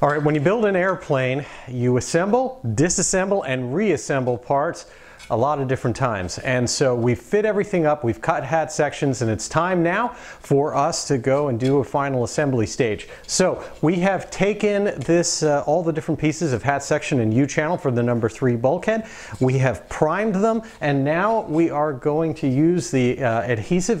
All right, when you build an airplane, you assemble, disassemble, and reassemble parts a lot of different times. And so we fit everything up, we've cut hat sections, and it's time now for us to go and do a final assembly stage. So we have taken this, uh, all the different pieces of hat section and U-channel for the number three bulkhead. We have primed them, and now we are going to use the uh, adhesive.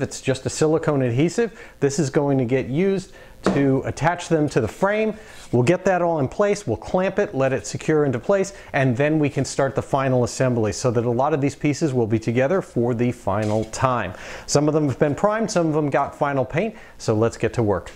It's just a silicone adhesive. This is going to get used to attach them to the frame. We'll get that all in place, we'll clamp it, let it secure into place, and then we can start the final assembly so that a lot of these pieces will be together for the final time. Some of them have been primed, some of them got final paint, so let's get to work.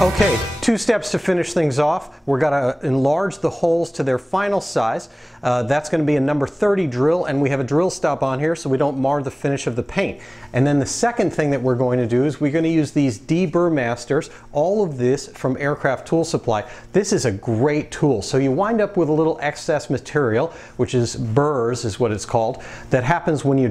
Okay, two steps to finish things off. We're gonna enlarge the holes to their final size. Uh, that's gonna be a number 30 drill and we have a drill stop on here so we don't mar the finish of the paint. And then the second thing that we're going to do is we're gonna use these Burmasters, all of this from Aircraft Tool Supply. This is a great tool. So you wind up with a little excess material, which is burrs is what it's called, that happens when you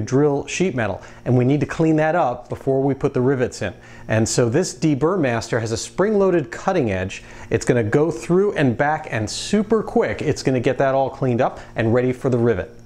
drill sheet metal. And we need to clean that up before we put the rivets in. And so this deburr Burmaster has a spring-loaded cutting edge. It's going to go through and back and super quick. It's going to get that all cleaned up and ready for the rivet.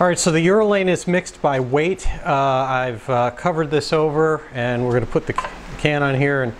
All right, so the Uralane is mixed by weight. Uh, I've uh, covered this over and we're gonna put the can on here and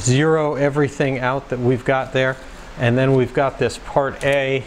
zero everything out that we've got there. And then we've got this part A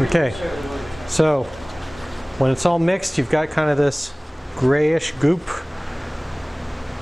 Okay, so when it's all mixed, you've got kind of this grayish goop.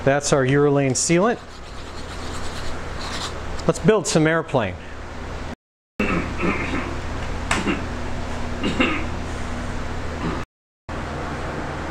That's our Uralane sealant. Let's build some airplane.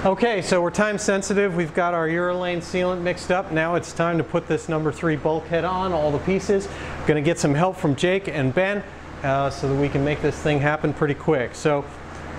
Okay, so we're time sensitive. We've got our Uralane sealant mixed up. Now it's time to put this number three bulkhead on, all the pieces. Gonna get some help from Jake and Ben uh, so that we can make this thing happen pretty quick. So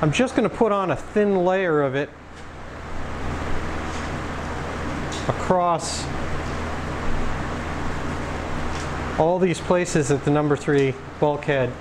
I'm just going to put on a thin layer of it across all these places that the number three bulkhead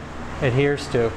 adheres to.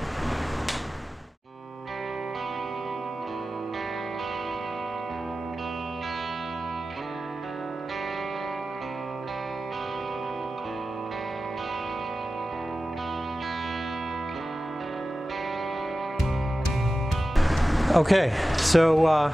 Okay, so uh,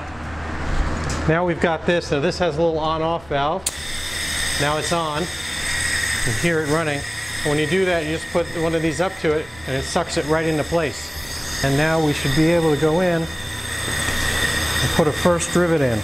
now we've got this. Now this has a little on-off valve. Now it's on. You hear it running. When you do that, you just put one of these up to it and it sucks it right into place. And now we should be able to go in and put a first rivet in.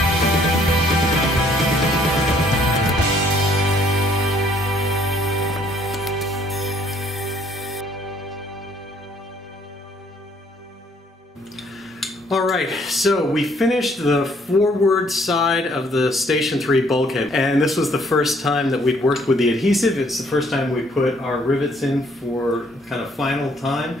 All right, so we finished the forward side of the Station 3 bulkhead, and this was the first time that we'd worked with the adhesive. It's the first time we put our rivets in for kind of final time,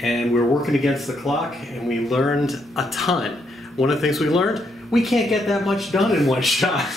and we are working against the clock, and we learned a ton. One of the things we learned, we can't get that much done in one shot,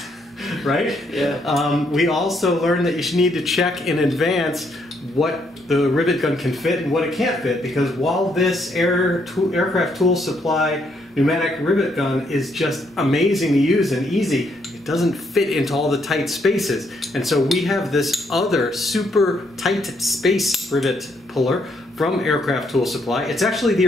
right? Yeah. Um, we also learned that you should need to check in advance what the rivet gun can fit and what it can't fit because while this air tool, aircraft tool supply pneumatic rivet gun is just amazing to use and easy, it doesn't fit into all the tight spaces. And so we have this other super tight space rivet puller from Aircraft Tool Supply. It's actually the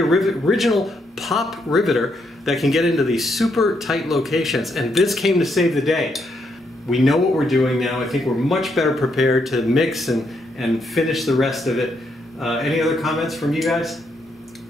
original pop riveter that can get into these super tight locations and this came to save the day. We know what we're doing now. I think we're much better prepared to mix and and finish the rest of it. Uh, any other comments from you guys?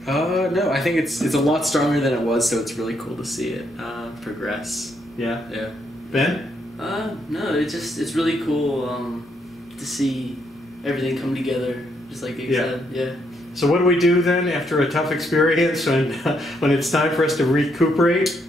Uh, no, I think it's it's a lot stronger than it was, so it's really cool to see it uh, progress. Yeah. Yeah. Ben? Uh, no, it's just it's really cool um, to see everything come together, just like you Yeah. said. Yeah. So what do we do then after a tough experience when when it's time for us to recuperate?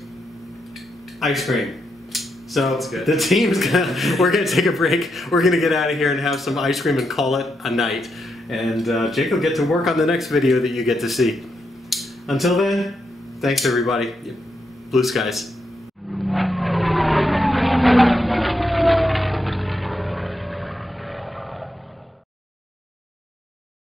Ice cream. So the team's gonna we're gonna take a break. We're gonna get out of here and have some ice cream and call it a night. And uh, Jake will get to work on the next video that you get to see. Until then, thanks everybody. Blue skies.